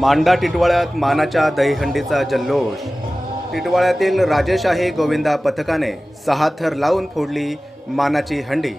मांडा टिटवाळ्यात मानाच्या दहीहंडीचा जल्लोष. टिटवाळ्यातील राजेशाही गोविंदा पथकाने सहा थर लावून फोडली मानाची हंडी.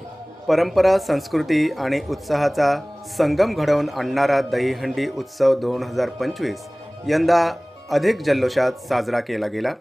परंपरा संस्कृती आणि उत्साहाचा संगम घडवून आणणारा दहीहंडी उत्सव दोन हजार पंचवीस यंदा अधिक जल्लोषात साजरा केला गेला.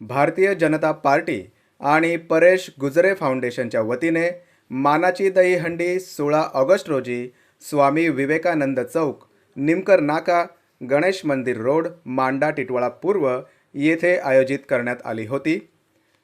भारतीय जनता पार्टी आणि परेश गुजरे फाउंडेशनच्या वतीने मानाची दहीहंडी सोळा ऑगस्ट रोजी स्वामी विवेकानंद चौक निमकर नाका गणेश मंदिर रोड मांडा टिटवाळा पूर्व येथे आयोजित करण्यात आली होती.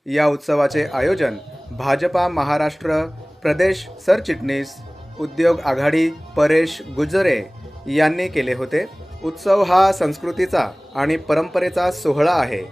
या उत्सवाचे आयोजन भाजपा महाराष्ट्र प्रदेश सरचिटणीस उद्योग आघाडी परेश गुजरे यांनी केले होते. उत्सव हा संस्कृतीचा आणि परंपरेचा सोहळा आहे.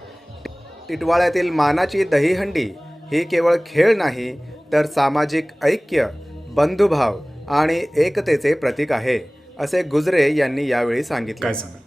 टिटवाळ्यातील मानाची दहीहंडी ही केवळ खेळ नाही तर सामाजिक ऐक्य बंधुभाव आणि एकतेचे प्रतीक आहे. असे गुजरे यांनी यावेळी सांगितले. काय सांगाल?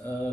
अ,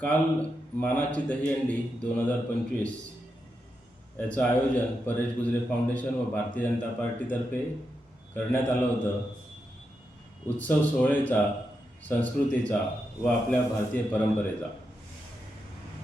काल मानाची दहीहंडी दोन हजार पंचवीस याचं आयोजन परेश गुजरे फाउंडेशन व भारतीय जनता पार्टीतर्फे करण्यात आलं होतं. उत्सव सोहळेचा संस्कृतीचा व आपल्या भारतीय परंपरेचा.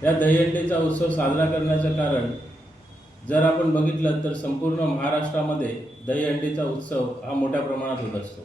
या दहीहंडीचा उत्सव साजरा करण्याचं कारण जर आपण बघितलं तर संपूर्ण महाराष्ट्रामध्ये दहीहंडीचा उत्सव हा मोठ्या प्रमाणात होत असतो.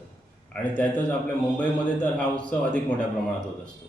आणि त्यातच आपल्या मुंबईमध्ये तर हा उत्सव अधिक मोठ्या प्रमाणात होत असतो.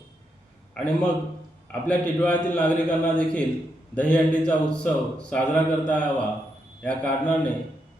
आणि मग आपल्या टिटवाळ्यातील नागरिकांना देखील दहीहंडीचा उत्सव साजरा करता यावा या कारणाने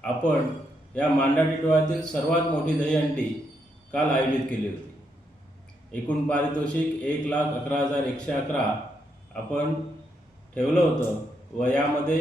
आपण या मांडा टिटवाळ्यातील सर्वात मोठी दहीहंडी काल आयोजित केली होती. एकूण पारितोषिक एक लाख अकरा हजार एकशे अकरा आपण ठेवलं होतं व यामध्ये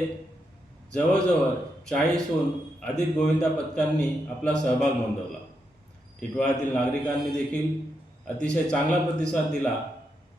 जवळजवळ चाळीसहून अधिक गोविंदा पथकांनी आपला सहभाग नोंदवला. टिटवाळ्यातील नागरिकांनी देखील अतिशय चांगला प्रतिसाद दिला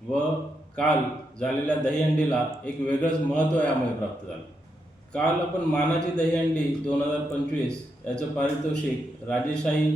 व काल झालेल्या दहीहंडीला एक वेगळंच महत्त्व यामुळे प्राप्त झालं. काल आपण मानाची दहीहंडी दोन हजार पंचवीस याचं पारितोषिक राजेशाही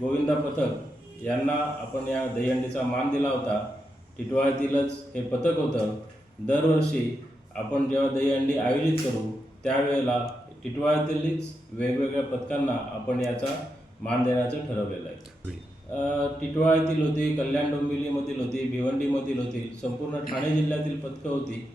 गोविंदा पथक यांना आपण या दहीहंडीचा मान दिला होता. टिटवाळ्यातीलच हे पथक होतं. दरवर्षी आपण जेव्हा दहीहंडी आयोजित करू त्यावेळेला टिटवाळ्यातीलच वेगवेगळ्या पथकांना आपण याचा मान देण्याचं ठरवलेलं आहे. अ, टिटवाळ्यातील होती कल्याण डोंबिवलीमधील होती भिवंडीमधील होती संपूर्ण ठाणे जिल्ह्यातील पथकं होती.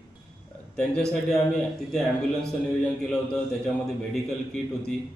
त्यांच्यासाठी आम्ही तिथे ॲम्ब्युलन्सचं नियोजन केलं होतं त्याच्यामध्ये मेडिकल किट होती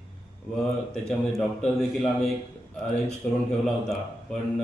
व त्याच्यामध्ये डॉक्टर देखील आम्ही एक अरेंज करून ठेवला होता. पण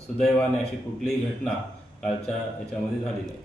सुदैवाने अशी कुठलीही घटना कालच्या याच्यामध्ये झाली नाही.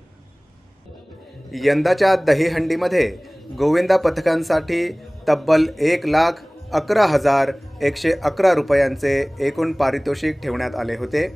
यंदाच्या दहीहंडीमध्ये गोविंदा पथकांसाठी तब्बल एक लाख अकरा हजार एकशे अकरा रुपयांचे एकूण पारितोषिक ठेवण्यात आले होते.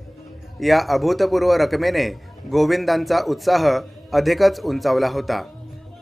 या अभूतपूर्व रकमेने गोविंदांचा उत्साह अधिकच उंचावला होता.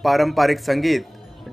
पारंपरिक संगीत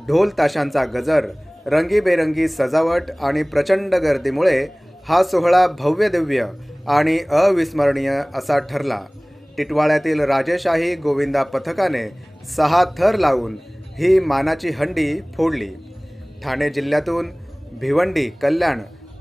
ढोल ताशांचा गजर रंगीबेरंगी सजावट आणि प्रचंड गर्दीमुळे हा सोहळा भव्यदिव्य आणि अविस्मरणीय असा ठरला. टिटवाळ्यातील राजेशाही गोविंदा पथकाने सहा थर लावून ही मानाची हंडी फोडली. ठाणे जिल्ह्यातून भिवंडी कल्याण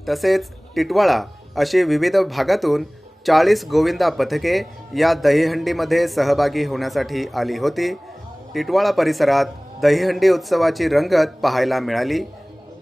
तसेच टिटवाळा अशी विविध भागातून चाळीस गोविंदा पथके या दहीहंडीमध्ये सहभागी होण्यासाठी आली होती. टिटवाळा परिसरात दहीहंडी उत्सवाची रंगत पाहायला मिळाली.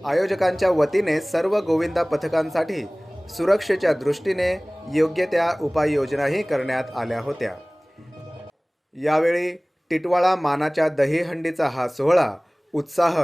आयोजकांच्या वतीने सर्व गोविंदा पथकांसाठी सुरक्षेच्या दृष्टीने योग्य त्या उपाययोजनाही करण्यात आल्या होत्या. यावेळी टिटवाळा मानाच्या दहीहंडीचा हा सोहळा उत्साह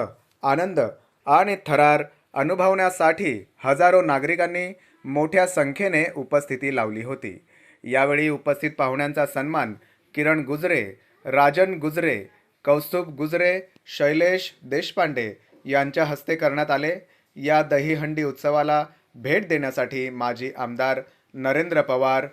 आनंद आणि थरार अनुभवण्यासाठी हजारो नागरिकांनी मोठ्या संख्येने उपस्थिती लावली होती. यावेळी उपस्थित पाहुण्यांचा सन्मान किरण गुजरे राजन गुजरे कौस्तुभ गुजरे शैलेश देशपांडे यांच्या हस्ते करण्यात आले. या दहीहंडी उत्सवाला भेट देण्यासाठी माजी आमदार नरेंद्र पवार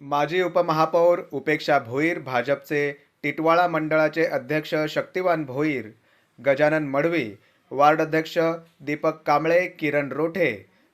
माजी उपमहापौर उपेक्षा भोईर भाजपचे टिटवाळा मंडळाचे अध्यक्ष शक्तिवान भोईर गजानन मडवी वार्ड अध्यक्ष दीपक कांबळे किरण रोठे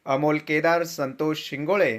अमोल केदार संतोष शिंगोळे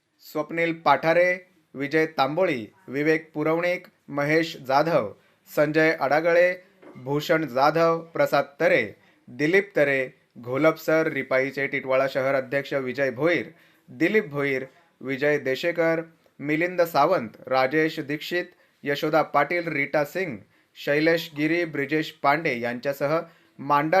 स्वप्नील पाठारे विजय तांबोळी विवेक पुरवणिक महेश जाधव संजय अडागळे भूषण जाधव प्रसाद तरे दिलीप तरे घोलप सर रिपाईचे टिटवाळा शहर अध्यक्ष विजय भोईर दिलीप भोईर विजय देशेकर मिलिंद सावंत राजेश दीक्षित यशोदा पाटील रीटा सिंग शैलेश गिरी ब्रिजेश पांडे यांच्यासह मांडा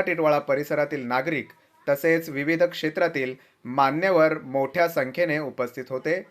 टिटवाळा परिसरातील नागरिक तसेच विविध क्षेत्रातील मान्यवर मोठ्या संख्येने उपस्थित होते.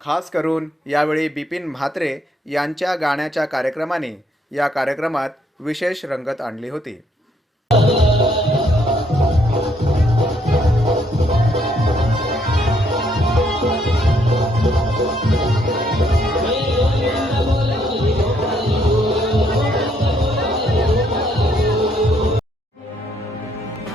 खास करून यावेळी बिपिन म्हात्रे यांच्या गाण्याच्या कार्यक्रमाने या कार्यक्रमात विशेष रंगत आणली होती.